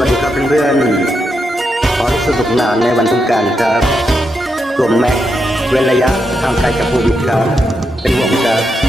วัสดีครับเพื่อนๆ ขอให้สนุกนานในวันสงการครับสวมแม็กเว้นระยะทางไกลจากโควิดครับ เป็นห่วงครับ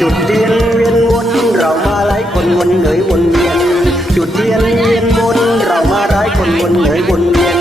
จุดเทียนเวียนวนเรามาหลายคนวนเหนื่อยวนเวียน จุดเทียนเวียนวนเรามาหลายคนวนเหนื่อยวนเวียน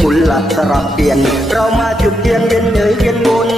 คุณหลับสลับเปลี่ยน เรามาจุดเทียนเวียนเหนื่อยเวียนวน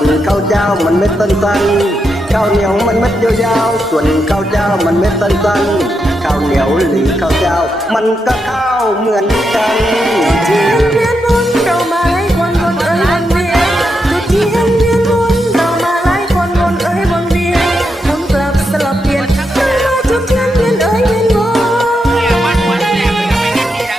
วนข้าวเจ้ามันเม็ดสั้นๆ ข้าวเหนียวมันเม็ดยาวๆ ส่วนข้าวเจ้ามันเม็ดสั้นๆ ข้าวเหนียวหรือข้าวเจ้า มันก็ข้าวเหมือนกัน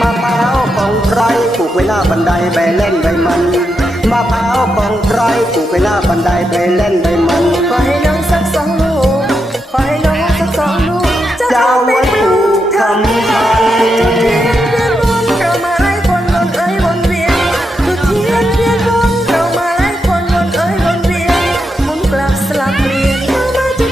มะพร้าวของใครปลูกไว้หน้าบันไดไปเล่นใบมันมะพร้าวของใครปลูกไว้หน้าบันไดไปเล่นใบมันขอให้น้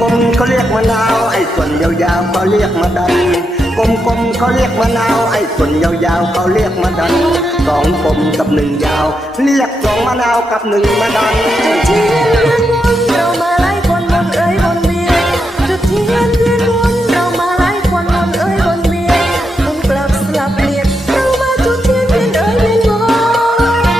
กลมๆเขาเรียกมะนาวไอ้ส่วนยาวๆเขาเรียกมะดันกลมๆเขาเรียกมะนาวไอ้ส่วนยาวๆเขาเรียกมะดันสองกลมกับหนึ่งยาว เรียกสองมะนาวกับหนึ่งมะดัน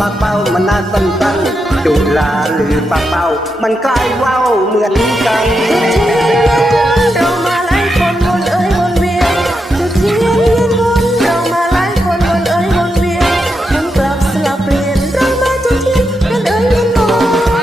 ปากเป้ามันหน้าสั้นๆจุฬาหรือปากเป้ามันใกล้เว้าเหมือนกันจุดเทียนเวียนวนเรามาไล่คนวนเอ้ยวนเวียนจุดเทียนเวียนวนเรามาไล่คนวนเอ้ยวนเวียนหมุนกลับสลับเปลี่ยนเรามาจุดเทียนเวียนเอ้ยเวียนว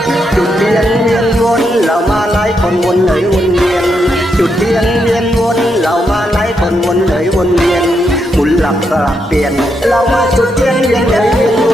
นจุดเทียนเวียนวนเรามาไล่คนวนเลยวนเวียนจุดเทียนเวียนวนเรามาไล่คนวนเลยวนเวียนหมุนหลับสลับเปลี่ยนเรามาจุดเทียนเวียนเลยเวียน